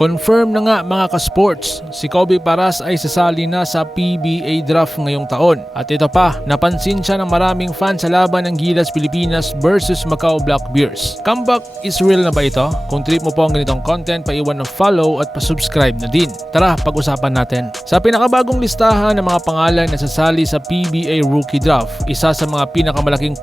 Confirm na nga mga ka-sports, si Kobe Paras ay sasali na sa PBA draft ngayong taon. At ito pa, napansin siya ng maraming fans sa laban ng Gilas Pilipinas versus Macau Black Bears. Comeback is real na ba ito? Kung trip mo po ang ganitong content, paiwan ng follow at pa-subscribe na din. Tara, pag-usapan natin. Sa pinakabagong listahan ng mga pangalan na sasali sa PBA Rookie Draft, isa sa mga pinakamalaking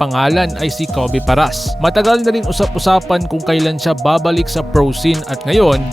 pangalan ay si Kobe Paras. Matagal na rin usap-usapan kung kailan siya babalik sa pro scene at ngayon,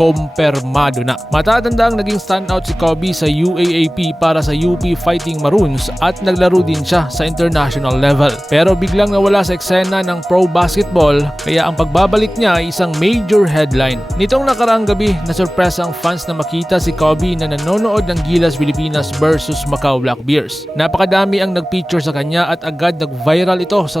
kumpirmado na. Matatanda ang naging standout si Kobe sa UAAP para sa UP Fighting Maroons at naglaro din siya sa international level. Pero biglang nawala sa eksena ng pro basketball kaya ang pagbabalik niya ay isang major headline. Nitong nakaraang gabi, nasurpresa ang fans na makita si Kobe na nanonood ng Gilas Pilipinas versus Macau Black Bears. Napakadami ang nagpicture sa kanya at agad nag-viral ito sa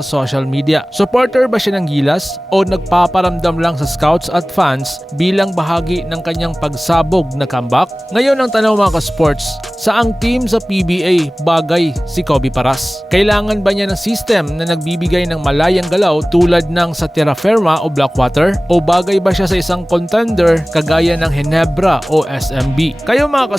social media. Supporter ba siya ng Gilas o nagpaparamdam lang sa scouts at fans bilang bahagi ng kanyang pagsabog na comeback? Ngayon ang tanong mga ka-sports, saang team sa PBA bagay si Kobe Paras? Kailangan ba niya ng system na nagbibigay ng malayang galaw tulad ng sa Terra Firma o Blackwater? O bagay ba siya sa isang contender kagaya ng Hinebra o SMB? Kayo mga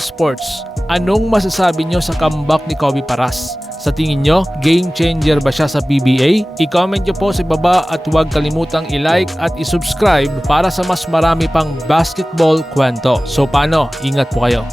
ka-sports, anong masasabi nyo sa comeback ni Kobe Paras? Sa tingin nyo, game changer ba siya sa PBA? I-comment nyo po sa baba at huwag kalimutang i-like at i-subscribe para sa mas marami pang basketball kwento. So paano? Ingat po kayo.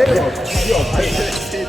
I didn't see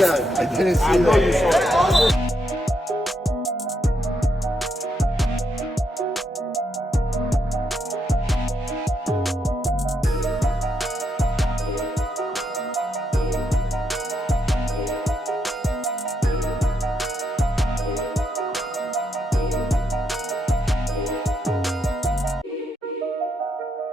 that. I didn't see that.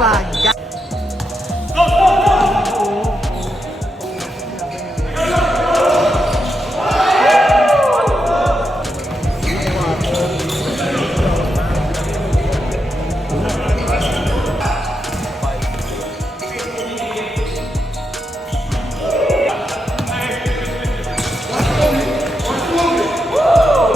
flying.